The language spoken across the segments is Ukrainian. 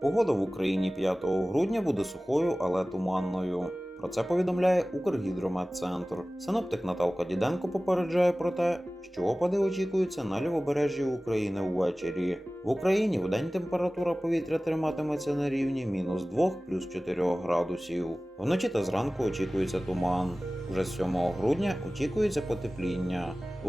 Погода в Україні 5 грудня буде сухою, але туманною. Про це повідомляє Укргідрометцентр. Синоптик Наталка Діденко попереджає про те, що опади очікуються на лівобережжі України ввечері. В Україні вдень температура повітря триматиметься на рівні мінус 2 плюс 4 градусів. Вночі та зранку очікується туман. Вже з 7 грудня очікується потепління. В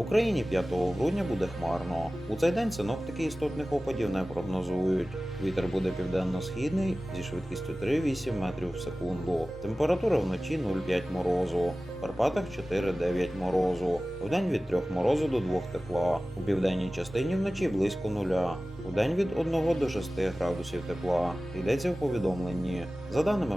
Україні 5 грудня буде хмарно. У цей день синоптики істотних опадів не прогнозують. Вітер буде південно-східний зі швидкістю 3-8 метрів в секунду. Температура вночі 0,5 морозу. В Карпатах 4-9 морозу. Вдень від 3 морозу до 2 тепла. У південній частині вночі близько нуля. Удень від 1 до 6 градусів тепла. Йдеться в повідомленні. За даними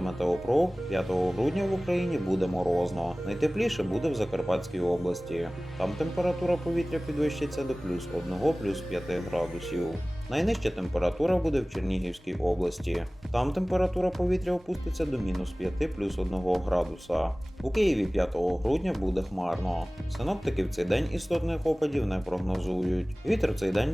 Метеопров, 5 грудня в Україні буде морозно. Найтепліше буде в Закарпатській області. Там температура повітря підвищиться до плюс 1 плюс 5 градусів. Найнижча температура буде в Чернігівській області. Там температура повітря опуститься до мінус 5 плюс 1 градуса. У Києві 5 грудня буде хмарно. Синоптики в цей день істотних опадів не прогнозують. Вітер в цей день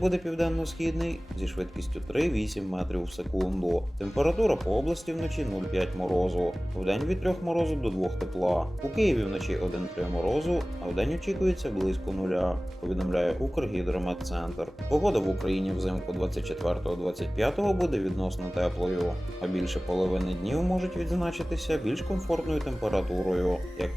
буде південно-східний зі швидкістю 3-8 метрів в секунду. Температура по області вночі 0,5 морозу. Вдень від 3 морозу до 2 тепла. У Києві вночі 1-3 морозу, а вдень очікується близько нуля. Повідомляє Укргідрометцентр. Погода в Україні взимку 24-25 буде відносно теплою, а більше половини днів можуть відзначитися більш комфортною температурою. Як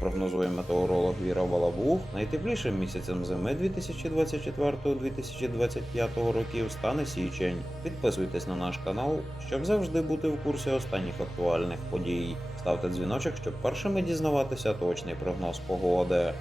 прогнозує метеоролог Віра Балабух, найтеплішим місяцем зими 2024-2025 років стане січень. Підписуйтесь на наш канал, щоб завжди бути в курсі останніх актуальних подій. Ставте дзвіночок, щоб першими дізнаватися точний прогноз погоди.